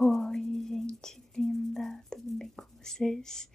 Oi, gente linda, tudo bem com vocês?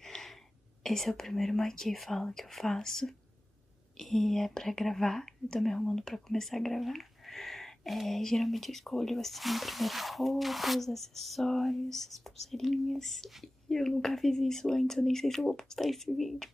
Esse é o primeiro Maqui Fala que eu faço e é pra gravar, eu tô me arrumando pra começar a gravar. É, geralmente eu escolho assim, primeiro roupas, acessórios, as pulseirinhas e eu nunca fiz isso antes, eu nem sei se eu vou postar esse vídeo.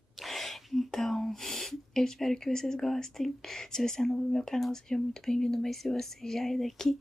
Então, eu espero que vocês gostem. Se você é novo no meu canal, seja muito bem-vindo, mas se você já é daqui,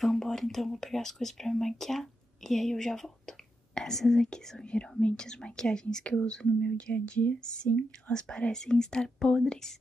Vambora, então eu vou pegar as coisas pra me maquiar e aí eu já volto. Essas aqui são geralmente as maquiagens que eu uso no meu dia a dia. Sim, elas parecem estar podres,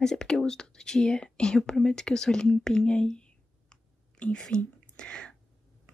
mas é porque eu uso todo dia e eu prometo que eu sou limpinha e. Enfim.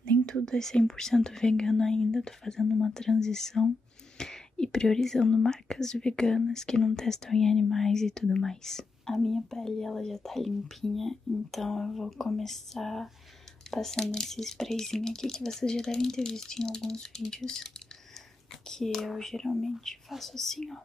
Nem tudo é 100% vegano ainda, tô fazendo uma transição e priorizando marcas veganas que não testam em animais e tudo mais. A minha pele ela já tá limpinha, então eu vou começar passando esse sprayzinho aqui que vocês já devem ter visto em alguns vídeos. Que eu geralmente faço assim, ó.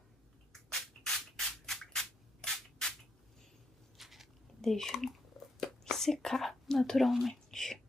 Deixo secar naturalmente.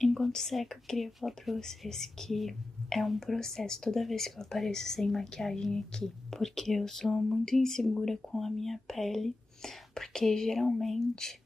Enquanto seca, eu queria falar pra vocês que é um processo toda vez que eu apareço sem maquiagem aqui, porque eu sou muito insegura com a minha pele, porque geralmente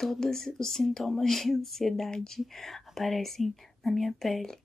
todos os sintomas de ansiedade aparecem na minha pele.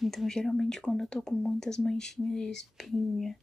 Então, geralmente, quando eu tô com muitas manchinhas de espinha,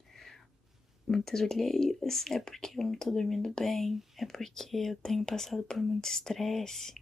muitas olheiras, é porque eu não tô dormindo bem, é porque eu tenho passado por muito estresse.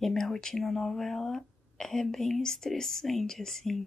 E a minha rotina nova, ela é bem estressante, assim.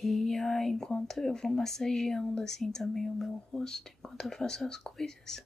E ah, enquanto eu vou massageando, assim, também o meu rosto, enquanto eu faço as coisas.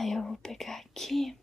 Aí eu vou pegar aqui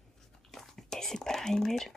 esse primer.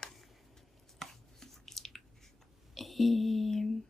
E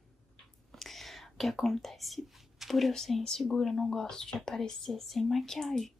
o que acontece? Por eu ser insegura, eu não gosto de aparecer sem maquiagem.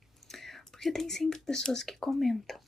Porque tem sempre pessoas que comentam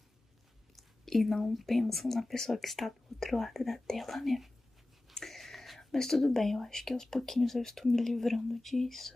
e não pensam na pessoa que está do outro lado da tela, né? Mas tudo bem, eu acho que aos pouquinhos eu estou me livrando disso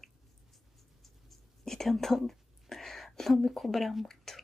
e tentando não me cobrar muito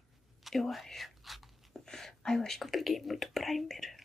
eu acho. Ai, eu acho que eu peguei muito primer.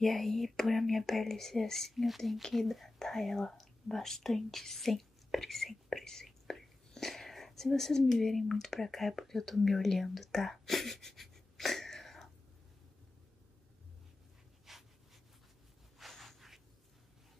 E aí, por a minha pele ser assim, eu tenho que hidratar ela bastante, sempre, sempre, sempre. Se vocês me verem muito pra cá é porque eu tô me olhando, tá?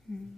uhum.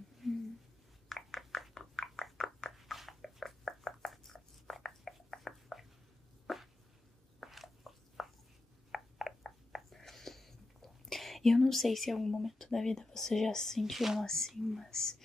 E eu não sei se em algum momento da vida vocês já se sentiram assim, mas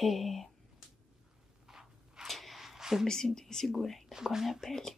é, eu me sinto insegura ainda com a minha pele.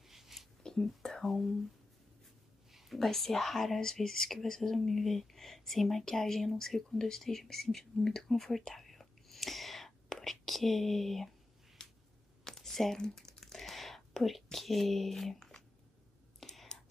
Então vai ser raro as vezes que vocês vão me ver sem maquiagem, a não ser quando eu esteja me sentindo muito confortável. Porque. Sério. Porque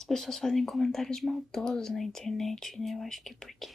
pessoas fazem comentários maldosos na internet, né? Eu acho que porque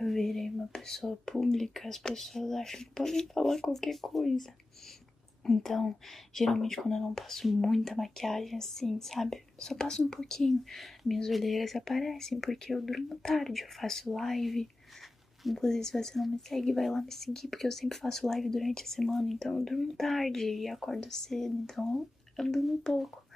eu virei uma pessoa pública, as pessoas acham que podem falar qualquer coisa. Então, geralmente quando eu não passo muita maquiagem assim, sabe? Só passo um pouquinho. Minhas olheiras aparecem porque eu durmo tarde, eu faço live. Inclusive, se você não me segue, vai lá me seguir, porque eu sempre faço live durante a semana. Então, eu durmo tarde e acordo cedo. Então, eu durmo um pouco.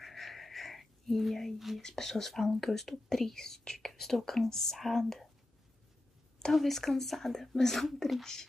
E aí as pessoas falam que eu estou triste, que eu estou cansada. Talvez cansada, mas não triste.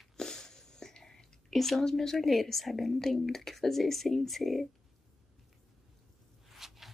E são as minhas olheiras, sabe? Eu não tenho muito o que fazer sem ser.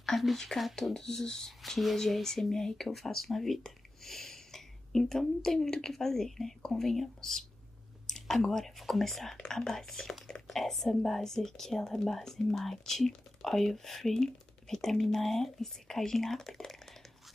abdicar todos os dias de ASMR que eu faço na vida. Então não tem muito o que fazer, né? Convenhamos. Agora eu vou começar a base. Essa base aqui, ela é base mate, oil free vitamina E e secagem rápida.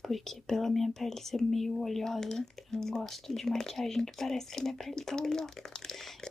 Porque pela minha pele ser meio oleosa, eu não gosto de maquiagem que parece que a minha pele tá oleosa.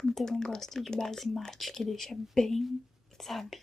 Então eu gosto de base mate que deixa bem, sabe?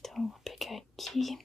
Então eu vou pegar aqui.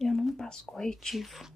Eu não passo corretivo.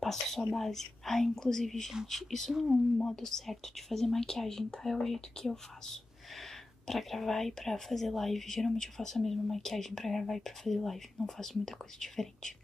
Passo só base. Ah, inclusive, gente, isso não é um modo certo de fazer maquiagem, tá? É o jeito que eu faço para gravar e para fazer live. Geralmente eu faço a mesma maquiagem para gravar e para fazer live, não faço muita coisa diferente.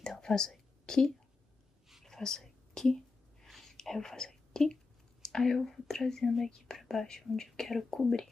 Então, faço aqui, faço aqui, aí eu faço aqui, aí eu vou trazendo aqui pra baixo onde eu quero cobrir.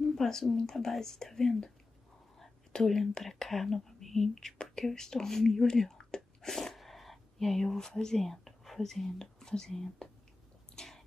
Não passo muita base, tá vendo? Eu tô olhando pra cá novamente porque eu estou me olhando. E aí eu vou fazendo, vou fazendo, vou fazendo.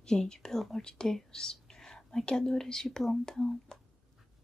Gente, pelo amor de Deus, maquiadoras de plantão,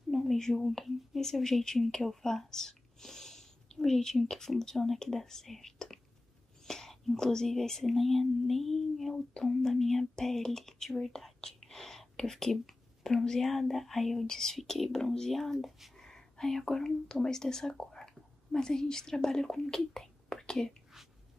não me julguem. Esse é o jeitinho que eu faço. É o jeitinho que funciona, que dá certo. Inclusive, esse nem é, nem é o tom da minha pele, de verdade. Porque eu fiquei bronzeada, aí eu desfiquei bronzeada. Aí agora eu não tô mais dessa cor. Mas a gente trabalha com o que tem, porque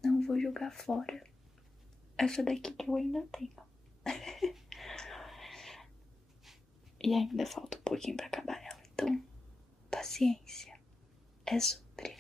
não vou jogar fora essa daqui que eu ainda tenho. e ainda falta um pouquinho pra acabar ela. Então, paciência. É sobre,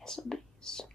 é sobre isso.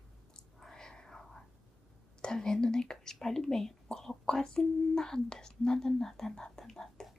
Tá vendo, né? Que eu espalho bem. Eu não coloco quase nada, nada, nada, nada, nada.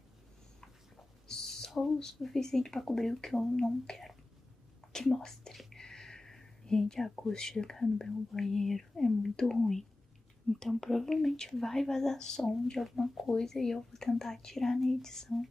Só o suficiente pra cobrir o que eu não quero que mostre. Gente, a acústica no meu banheiro é muito ruim. Então provavelmente vai vazar som de alguma coisa e eu vou tentar tirar na edição.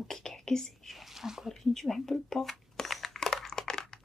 O que quer que seja. Agora a gente vai pro pó.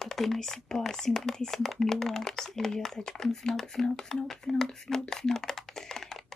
Eu tenho esse pó há 55 mil anos. Ele já tá tipo no final do final do final do final do final do final.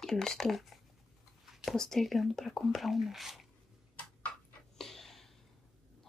E eu estou postergando pra comprar um novo.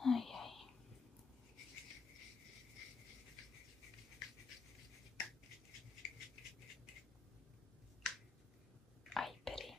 Ai, ai. Ai, peraí.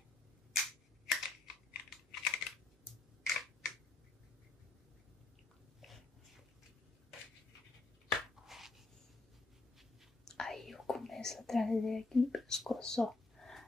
Começo a trazer aqui no pescoço, ó.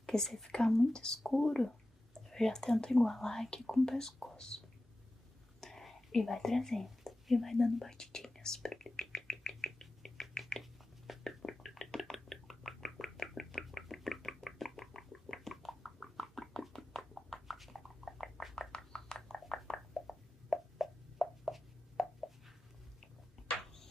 Porque se ficar muito escuro, eu já tento igualar aqui com o pescoço. E vai trazendo. E vai dando batidinhas.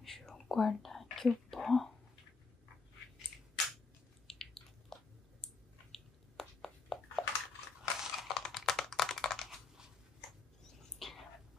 Deixa eu guardar aqui o pó.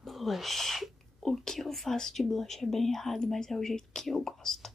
Blush. O que eu faço de blush é bem errado, mas é o jeito que eu gosto.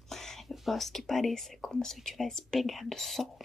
Eu gosto que pareça como se eu tivesse pegado sol.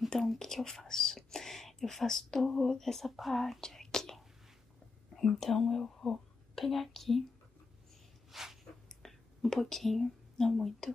Então, o que, que eu faço? Eu faço toda essa parte aqui. Então, eu vou pegar aqui um pouquinho, não muito.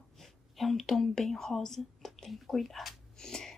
É um tom bem rosa, então tem que cuidar.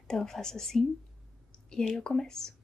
Então, eu faço assim e aí eu começo.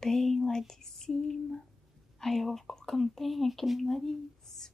Bem lá de cima. Aí eu vou colocando bem aqui no nariz.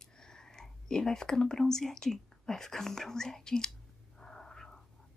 E vai ficando bronzeadinho. Vai ficando bronzeadinho.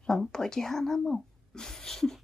Não pode errar na mão.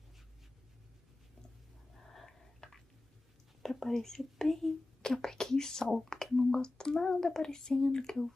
pra parecer bem que eu peguei sol. Porque eu não gosto nada parecendo que eu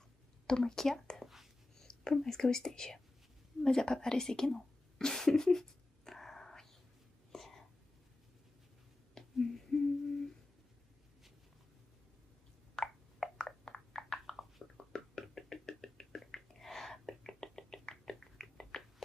tô maquiada. Por mais que eu esteja. Mas é pra parecer que não.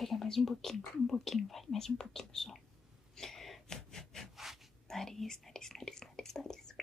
Pegar mais um pouquinho, um pouquinho, vai, mais um pouquinho só. Nariz, nariz, nariz, nariz, nariz.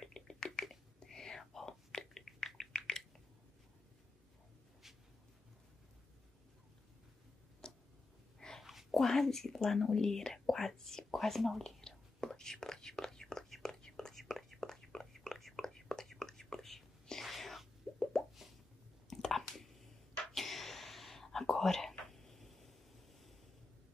Quase lá na olheira, quase, quase na olheira.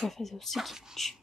Vai fazer o seguinte.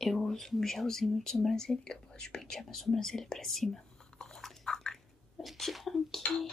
Eu uso um gelzinho de sobrancelha que eu gosto de pentear minha sobrancelha pra cima. Vou tirar aqui.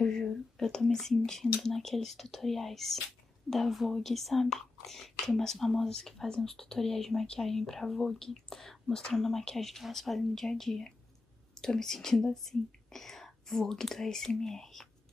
Eu juro, eu tô me sentindo naqueles tutoriais da Vogue, sabe? Tem umas famosas que fazem uns tutoriais de maquiagem pra Vogue, mostrando a maquiagem que elas fazem no dia a dia. Tô me sentindo assim. Vogue do ASMR.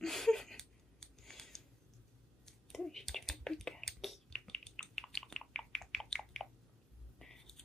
então a gente vai pegar aqui.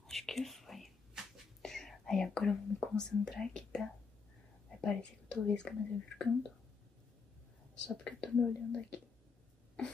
Acho que foi. Aí agora eu vou me concentrar aqui, tá? Vai parecer que eu tô vesga, mas eu juro que. Só porque eu tô me olhando aqui.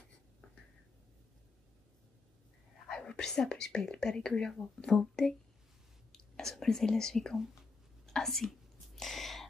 Ai, eu vou precisar pro espelho. Pera aí que eu já volto. Voltei. As sobrancelhas ficam assim.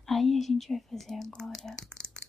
Aí a gente vai fazer agora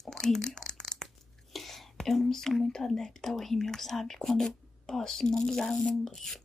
o rímel. Eu não sou muito adepta ao rímel, sabe? Quando eu posso não usar, eu não uso.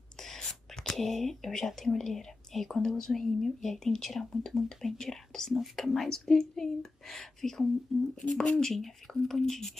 Porque eu já tenho olheira. E aí quando eu uso rímel, e aí tem que tirar muito, muito bem tirado. Senão fica mais olheira ainda. Fica um, um, um fica um bandinha.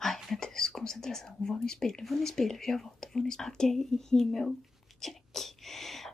Ai, meu Deus, concentração. Vou no espelho, vou no espelho, já volto, vou no espelho. Ok, rímel, check.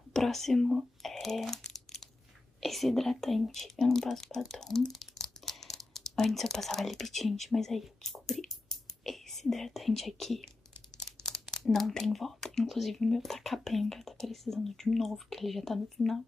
O próximo é esse hidratante. Eu não passo batom. Antes eu passava lip tint, mas aí eu descobri esse hidratante aqui não tem volta. Inclusive o meu tá capenga, tá precisando de um novo, porque ele já tá no final.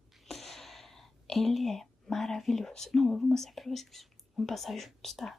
Ele é maravilhoso. Não, eu vou mostrar pra vocês. Vamos passar juntos, tá?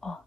Ó.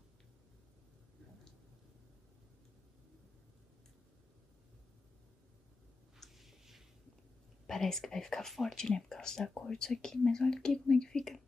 Parece que vai ficar forte, né? Por causa da cor disso aqui. Mas olha aqui como é que fica.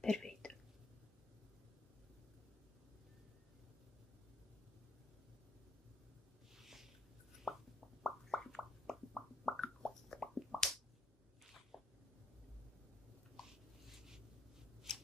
Perfeito.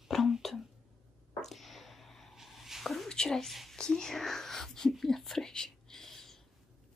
Pronto. Agora eu vou tirar isso aqui. Minha franja.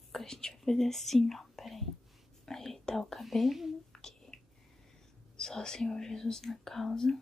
Agora a gente vai fazer assim, ó. Pera aí. Ajeitar o cabelo, né? Porque só o Senhor Jesus na causa.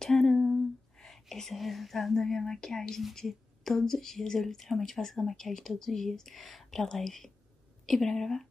Tcharam! Esse é o resultado da minha maquiagem de todos os dias. Eu literalmente faço essa maquiagem todos os dias pra live e pra gravar.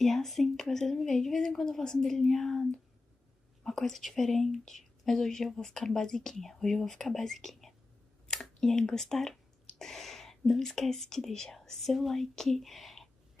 E é assim que vocês me veem. De vez em quando eu faço um delineado, uma coisa diferente. Mas hoje eu vou ficar basiquinha. Hoje eu vou ficar basiquinha. E aí, gostaram? Não esquece de deixar o seu like.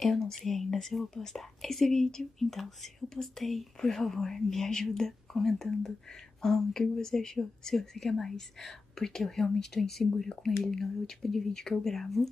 Eu não sei ainda se eu vou postar esse vídeo. Então, se eu postei, por favor, me ajuda comentando, falando o que você achou. Se você quer mais. Porque eu realmente tô insegura com ele. Não é o tipo de vídeo que eu gravo.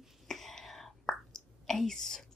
É isso.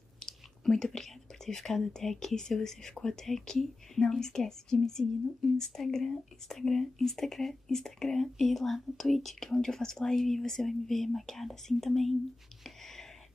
Muito obrigada por ter ficado até aqui. Se você ficou até aqui, não esquece de me seguir no Instagram, Instagram, Instagram, Instagram e lá no Twitch, que é onde eu faço live e você vai me ver maquiada assim também.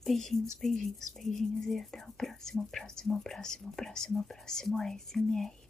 Beijinhos, beijinhos, beijinhos e até o próximo, próximo, próximo, próximo, próximo ASMR.